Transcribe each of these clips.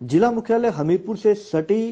जिला मुख्यालय हमीरपुर से सटी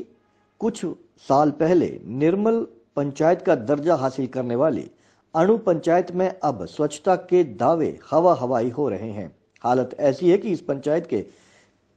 कुछ साल पहले निर्मल पंचायत का दर्जा हासिल करने वाली अणु पंचायत में अब स्वच्छता के दावे हवा हवाई हो रहे हैं। हालत ऐसी है कि इस पंचायत के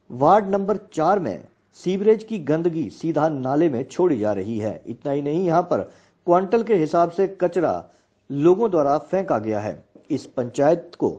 वार्ड नंबर चार में सीवरेज की गंदगी सीधा नाले में छोड़ी जा रही है। इतना ही नहीं, यहाँ पर क्वांटल के हिसाब से कचरा लोगों द्वारा फेंका गया है। इस पंचायत को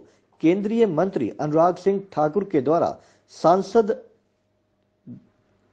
केंद्रीय मंत्री अनुराग सिंह ठाकुर के द्वारा सांसद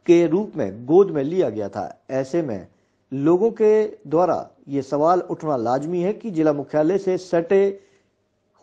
के रूप में गोद में लिया गया था। ऐसे में लोगों के द्वारा ये सवाल उठना लाजमी है कि जिला मुख्यालय से सटे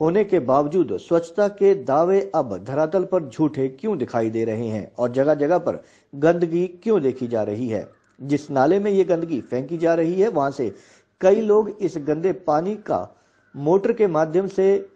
होने के बावजूद स्वच्छता के दावे अब धरातल पर झूठे क्यों दिखाई दे रहे हैं और जगह जगह पर गंदगी क्यों देखी जा रही है? जिस नाले में ये गंदगी फेंकी जा रही है, वहाँ से कई लोग इस गंदे पानी का मोटर के माध्यम से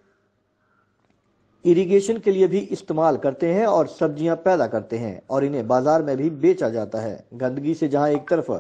इरिगेशन के लिए भी इस्तेमाल करते हैं और सब्ज़ियाँ पैदा करते हैं और इन्हें बाज़ार में भी बेचा जाता है। गंदगी से जहाँ एक तरफ़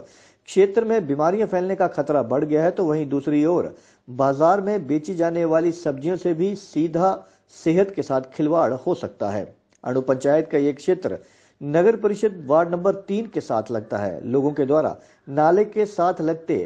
क्षेत्र में बीमारियाँ फैलने का खतरा बढ़ गया है तो वहीं दूसरी ओर बाज़ार में बेची जाने वाली सब्जियों से भी सीधा सेहत के साथ खिलवाड़ हो सकता है। अणु पंचायत का ये क्षेत्र नगर परिषद वार्ड नंबर तीन के साथ लगता है। लोगों के द्वारा नाले के साथ लगते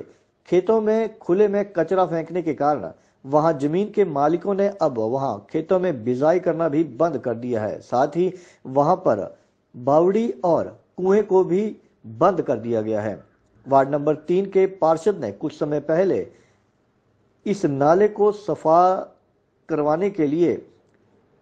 खेतों में, खुले में कचरा फेंकने के कारण वहाँ ज़मीन के मालिकों ने अब वहाँ खेतों में बिजाई करना भी बंद कर दिया है। साथ ही वहाँ पर बावड़ी और कुएँ को भी बंद कर दिया गया है। वार्ड नंबर तीन के पार्षद ने कुछ समय पहले इस नाले को सफ़ा करवाने के लिए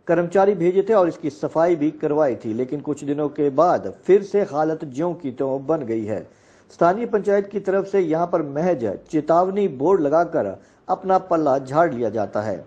कर्मचारी भेजे थे और इसकी सफ़ाई भी करवाई थी, लेकिन कुछ दिनों के बाद फिर से हालत ज्यों की त्यों बन गई है। स्थानीय पंचायत की तरफ़ से यहाँ पर महज चेतावनी बोर्ड लगाकर अपना पल्ला झाड़ लिया जाता है।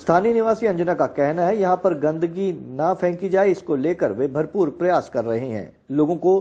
स्थानीय निवासी अंजना का कहना है, यहाँ पर गंदगी ना फेंकी जाए, इसको लेकर वे भरपूर प्रयास कर रहे हैं। लोगों को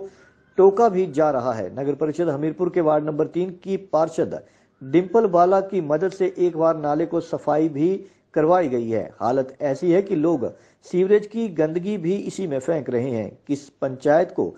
टोका भी जा रहा है। नगर परिषद हमीरपुर के वार्ड नंबर तीन की पार्षद डिम्पल बाला की मदद से एक बार नाले को सफ़ाई भी करवाई गई है। हालत ऐसी है कि लोग सीवरेज की गंदगी भी इसी में फेंक रहे हैं। किस पंचायत को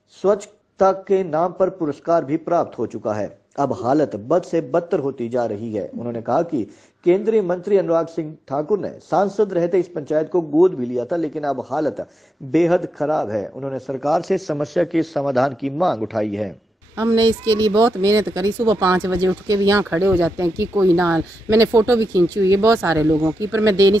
स्वच्छता के नाम पर पुरस्कार भी प्राप्त हो चुका है। अब हालत बद से बदतर होती जा रही है। उन्होंने कहा कि केंद्रीय मंत्री अनुराग सिंह ठाकुर ने सांसद रहते इस पंचायत को गोद भी लिया था, लेकिन अब हालत बेहद खराब है। उन्होंने सरकार से समस्या के समाधान की मांग उठाई है। हमने इसके लिए बहुत मेहनत करी। सुबह पाँच बजे उठ के भी यहाँ खड़े हो जाते हैं कि कोई ना मैंने फ़ोटो भी खींची हुई है बहुत सारे लोगों की, पर मैं दे नहीं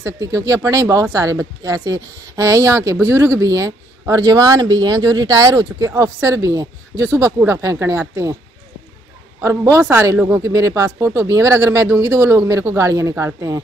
सकती क्योंकि अपने ही बहुत सारे बच्चे ऐसे हैं यहाँ के बुज़ुर्ग भी हैं और जवान भी हैं, जो रिटायर हो चुके अफसर भी हैं, जो सुबह कूड़ा फेंकने आते हैं। और बहुत सारे लोगों की मेरे पास फ़ोटो भी हैं। अगर मैं दूँगी तो वो लोग मेरे को गाड़ियाँ निकालते हैं।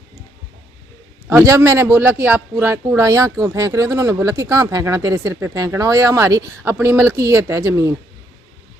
और जब मैंने बोला कि आप पूरा कूड़ा यहाँ क्यों फेंक रहे हो तो उन्होंने बोला कि कहाँ फेंकना तेरे सिर पे फेंकना और ये हमारी अपनी मलकियत है ज़मीन।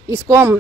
इसको हम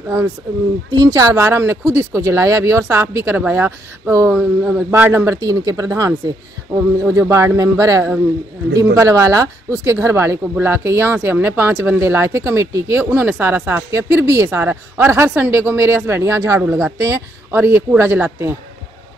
तीन चार बार हमने खुद इसको जलाया भी और साफ़ भी करवाया वार्ड नंबर तीन के प्रधान से। वो जो वार्ड मेंबर है डिम्पल। वाला उसके घर वाले को बुला के यहाँ से हमने पाँच बंदे लाए थे कमेटी के उन्होंने सारा साफ़ किया फिर भी ये सारा। और हर संडे को मेरे हस्बैंड यहाँ झाड़ू लगाते हैं और ये कूड़ा जलाते हैं।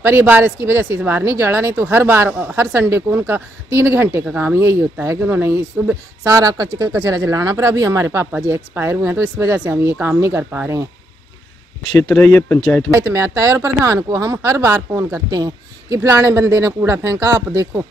पर ये बारिश की वजह से इस बार नहीं जड़ा नहीं तो हर बार हर संडे को उनका तीन घंटे का काम यही होता है कि उन्होंने सुबह सारा कच, कचरा जलाना पर अभी हमारे पापा जी एक्सपायर हुए हैं तो इस वजह से हम ये काम नहीं कर पा रहे हैं। क्षेत्र ये पंचायत में? में आता है और प्रधान को हम हर बार फ़ोन करते हैं कि फलाने बंदे ने कूड़ा फेंका आप देखो।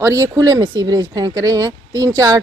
और ये खुले में सीवरेज फेंक रहे हैं तीन चार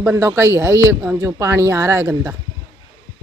बंदों का ही है ये जो पानी आ रहा है गंदा।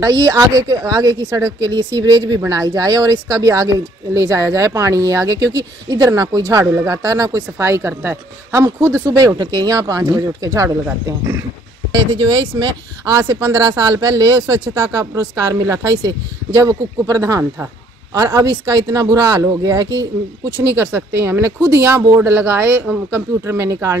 ये आगे के, आगे की सड़क के लिए सीवरेज भी बनाई जाए और इसका भी आगे ले जाया जाए पानी ये आगे, क्योंकि इधर ना कोई झाड़ू लगाता है ना कोई सफ़ाई करता है। हम खुद सुबह उठ के, यहाँ पाँच बजे उठ के झाड़ू लगाते हैं। जो है इसमें आज से पंद्रह साल पहले स्वच्छता का पुरस्कार मिला था इसे, जब कुक्कू प्रधान था। और अब इसका इतना बुरा हाल हो गया है कि कुछ नहीं कर सकते हैं। मैंने खुद यहाँ बोर्ड लगाए कंप्यूटर में निकाल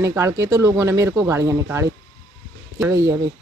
निकाल के तो लोगों ने मेरे को गाड़ियाँ निकाली। रही है भाई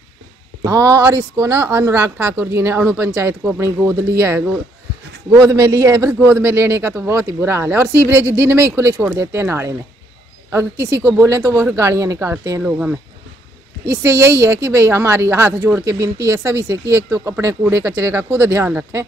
हाँ और इसको ना अनुराग ठाकुर जी ने अणु पंचायत को अपनी गोद लिया है गो, गोद में लिया है पर गोद में लेने का तो बहुत ही बुरा हाल है। और सीवरेज दिन में ही खुले छोड़ देते हैं नाले में। अगर किसी को बोलें तो वो गाड़ियाँ निकालते हैं लोगों में। इससे यही है कि भाई हमारी हाथ जोड़ के बिनती है सभी से कि एक तो अपने कूड़े कचरे का खुद ध्यान रखें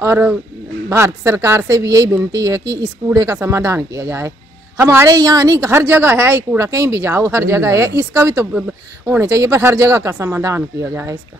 और भारत सरकार से भी यही विनती है कि इस कूड़े का समाधान किया जाए। हमारे यहाँ नहीं हर जगह है कूड़ा कहीं भी जाओ हर जगह है। इसका भी तो होने चाहिए पर हर जगह का समाधान किया जाए इसका।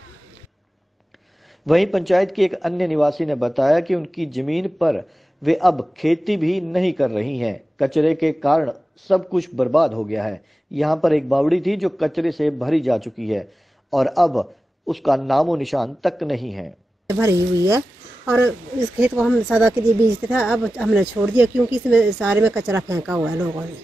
वहीं पंचायत की एक अन्य निवासी ने बताया कि उनकी ज़मीन पर वे अब खेती भी नहीं कर रही हैं। कचरे के कारण सब कुछ बर्बाद हो गया है। यहाँ पर एक बावड़ी थी जो कचरे से भरी जा चुकी है और अब उसका नामो निशान तक नहीं है। भरी हुई है। और इस खेत को हम सदा के लिए बीजते थे अब हमने छोड़ दिया क्योंकि इसमें सारे में कचरा फेंका हुआ है लोगों ने।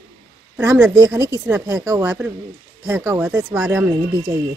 पर हमने देखा नहीं किसी ने फेंका हुआ है पर फेंका हुआ है तो इस बारे हमने नहीं बीजा ये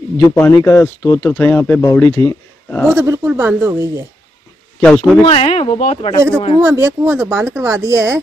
जो पानी का स्रोत था यहाँ पे बावड़ी थी वो तो बिल्कुल बंद हो गई है। क्या उसमें भी कुआँ है वो बहुत बड़ा एक तो कुआँ भी है कुआँ तो बंद करवा दिया है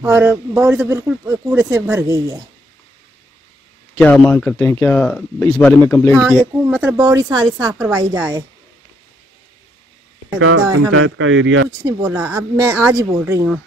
और बौड़ी तो बिल्कुल कूड़े से भर गई है। क्या मांग करते हैं क्या इस बारे में कंप्लेंट हाँ मतलब बौड़ी सारी साफ़ करवाई जाए। पंचायत का एरिया। कुछ नहीं बोला। अब मैं आज ही बोल रही हूँ।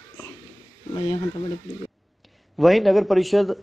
वहीं नगर परिषद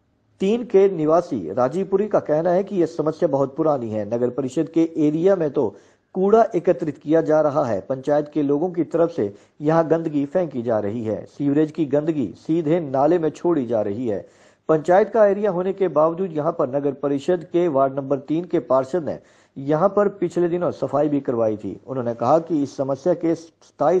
तीन के निवासी राजीपुरी का कहना है कि यह समस्या बहुत पुरानी है। नगर परिषद के एरिया में तो कूड़ा एकत्रित किया जा रहा है। पंचायत के लोगों की तरफ़ से यहाँ गंदगी फेंकी जा रही है। सीवरेज की गंदगी सीधे नाले में छोड़ी जा रही है। पंचायत का एरिया होने के बावजूद यहाँ पर नगर परिषद के वार्ड नंबर तीन के पार्षद ने यहाँ पर पिछले दिनों सफ़ाई भी करवाई थी। उन्होंने कहा कि इस समस्या के स्थायी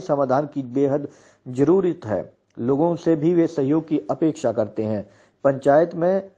समाधान की बेहद ज़रूरत है। लोगों से भी वे सहयोग की अपेक्षा करते हैं। पंचायत में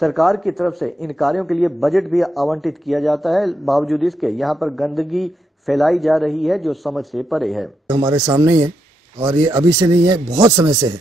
सरकार की तरफ़ से इन कार्यों के लिए बजट भी आवंटित किया जाता है। बावजूद इसके यहाँ पर गंदगी फैलाई जा रही है जो समझ से परे है। हमारे सामने ही है और ये अभी से नहीं है, बहुत समय से है।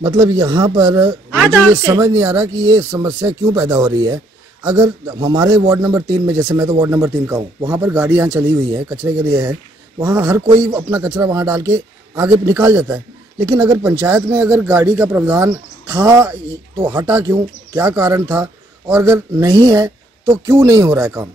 मतलब यहाँ पर मुझे ये समझ नहीं आ रहा कि ये समस्या क्यों पैदा हो रही है। अगर हमारे वार्ड नंबर तीन में जैसे मैं तो वार्ड नंबर तीन का हूँ वहाँ पर गाड़ी यहाँ चली हुई है कचरे के लिए है वहाँ हर कोई अपना कचरा वहाँ डाल के आगे निकाल जाता है। लेकिन अगर पंचायत में अगर गाड़ी का प्रावधान था तो हटा क्यों? क्या कारण था? और अगर नहीं है तो क्यों नहीं हो रहा है काम?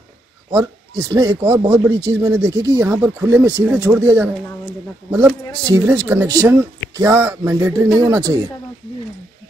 और इसमें एक और बहुत बड़ी चीज़ मैंने देखी कि यहाँ पर खुले में सीवरेज छोड़ दिया जा रहा है। मतलब सीवरेज कनेक्शन क्या मैंडेटरी नहीं होना चाहिए?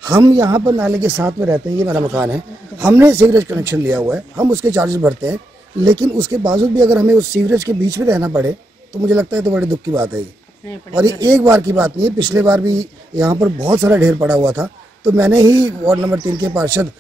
हम यहाँ पर नाले के साथ में रहते हैं, ये मेरा मकान है। हमने सीवरेज कनेक्शन लिया हुआ है, हम उसके चार्जेस भरते हैं, लेकिन उसके बावजूद भी अगर हमें उस सीवरेज के बीच में रहना पड़े तो मुझे लगता है तो बड़े दुख की बात है ये। और ये एक बार की बात नहीं है, पिछले बार भी यहाँ पर बहुत सारा ढेर पड़ा हुआ था तो मैंने ही वार्ड नंबर तीन के पार्षद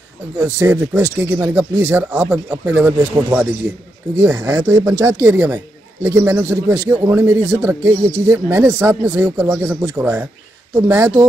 से रिक्वेस्ट की कि मैंने कहा, प्लीज़ यार, आप अपने लेवल पे इसको उठवा दीजिए। क्योंकि है तो ये पंचायत के एरिया में। लेकिन मैंने उनसे रिक्वेस्ट किया उन्होंने मेरी इज़्ज़त रख के ये चीज़ें मैंने साथ में सहयोग करवा के सब कुछ करवाया तो मैं तो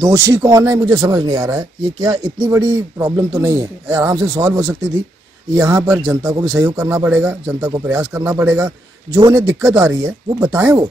दोषी कौन है मुझे समझ नहीं आ रहा है। ये क्या इतनी बड़ी प्रॉब्लम तो नहीं है। आराम से सॉल्व हो सकती थी। यहाँ पर जनता को भी सहयोग करना पड़ेगा, जनता को प्रयास करना पड़ेगा। जो उन्हें दिक्कत आ रही है, वो बताएँ वो।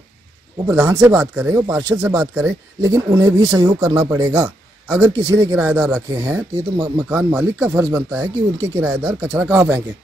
वो प्रधान से बात करें, वो पार्षद से बात करें, लेकिन उन्हें भी सहयोग करना पड़ेगा। अगर किसी ने किराएदार रखे हैं तो ये तो मकान मालिक का फ़र्ज़ बनता है कि उनके किराएदार कचरा कहाँ फेंके।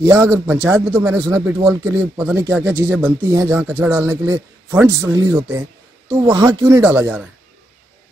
या अगर पंचायत में तो मैंने सुना पिटवॉल के लिए पता नहीं क्या क्या चीज़ें बनती हैं जहाँ कचरा डालने के लिए फंड्स रिलीज़ होते हैं तो वहाँ क्यों नहीं डाला जा रहा है?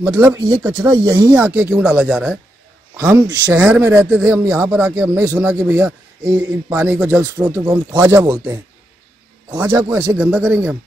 मतलब ये कचरा यहीं आके क्यों डाला जा रहा है? हम शहर में रहते थे हम यहाँ पर आके हमने सुना कि भैया पानी को जल स्रोत को हम ख्वाजा बोलते हैं। ख्वाजा को ऐसे गंदा करेंगे हम?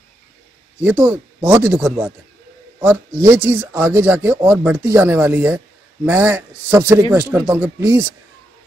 ये तो बहुत ही दुखद बात है। और ये चीज़ आगे जाके और बढ़ती जाने वाली है। मैं सबसे रिक्वेस्ट करता हूँ कि प्लीज़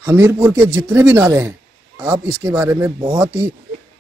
हमीरपुर के जितने भी नाले हैं आप इसके बारे में बहुत ही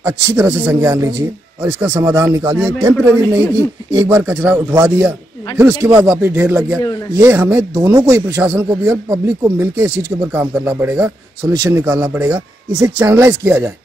अच्छी तरह से संज्ञान लीजिए और इसका समाधान निकालिए। टेम्परेरी नहीं कि एक बार कचरा उठवा दिया फिर उसके बाद वापस ढेर लग गया। ये हमें दोनों को ही प्रशासन को भी और पब्लिक को मिलकर इस चीज़ के ऊपर काम करना पड़ेगा सोल्यूशन निकालना पड़ेगा। इसे चैनलाइज किया जाए।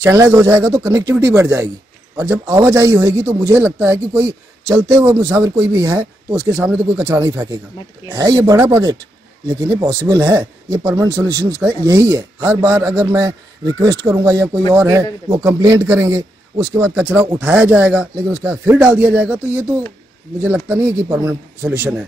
चैनलाइज हो जाएगा तो कनेक्टिविटी बढ़ जाएगी। और जब आवाजाही होगी तो मुझे लगता है कि कोई चलते हुए मुसाफिर कोई भी है तो उसके सामने तो कोई कचरा नहीं फेंकेगा। है ये बड़ा प्रोजेक्ट लेकिन ये पॉसिबल है। ये परमानेंट सोल्यूशन का यही है। हर बार अगर मैं रिक्वेस्ट करूँगा या कोई और है, वो कंप्लेंट करेंगे, उसके बाद कचरा उठाया जाएगा, लेकिन उसके बाद फिर डाल दिया जाएगा तो ये तो मुझे लगता नहीं है कि परमानेंट सोल्यूशन है।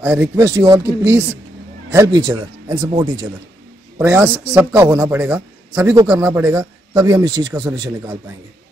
आई रिक्वेस्ट यू ऑल की please help each other and support each other प्रयास सबका होना पड़ेगा, सभी को करना पड़ेगा, तभी हम इस चीज़ का सोल्यूशन निकाल पाएँगे।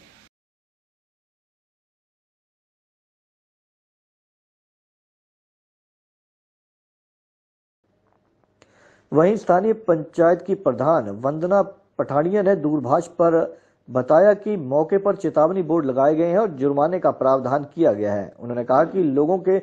वहीं स्थानीय पंचायत की प्रधान वंदना पठानिया ने दूरभाष पर बताया कि मौके पर चेतावनी बोर्ड लगाए गए हैं और जुर्माने का प्रावधान किया गया है। उन्होंने कहा कि लोगों के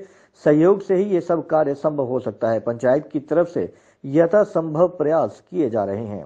सहयोग से ही ये सब कार्य संभव हो सकता है। पंचायत की तरफ़ से यथा संभव प्रयास किए जा रहे हैं।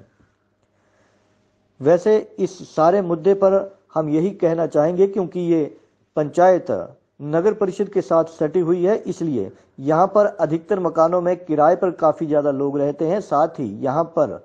वैसे इस सारे मुद्दे पर हम यही कहना चाहेंगे क्योंकि ये पंचायत नगर परिषद के साथ सटी हुई है, इसलिए यहाँ पर अधिकतर मकानों में किराए पर काफ़ी ज़्यादा लोग रहते हैं। साथ ही यहाँ पर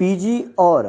पीजी और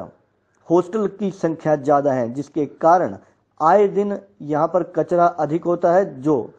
हॉस्टल की संख्या ज़्यादा है, जिसके कारण आए दिन यहाँ पर कचरा अधिक होता है, जो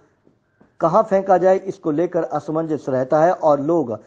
कहाँ फेंका जाए इसको लेकर असमंजस रहता है और लोग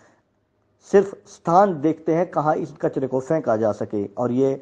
सिर्फ़ स्थान देखते हैं कहाँ इस कचरे को फेंका जा सके। और ये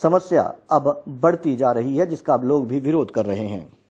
समस्या अब बढ़ती जा रही है, जिसका अब लोग भी विरोध कर रहे हैं।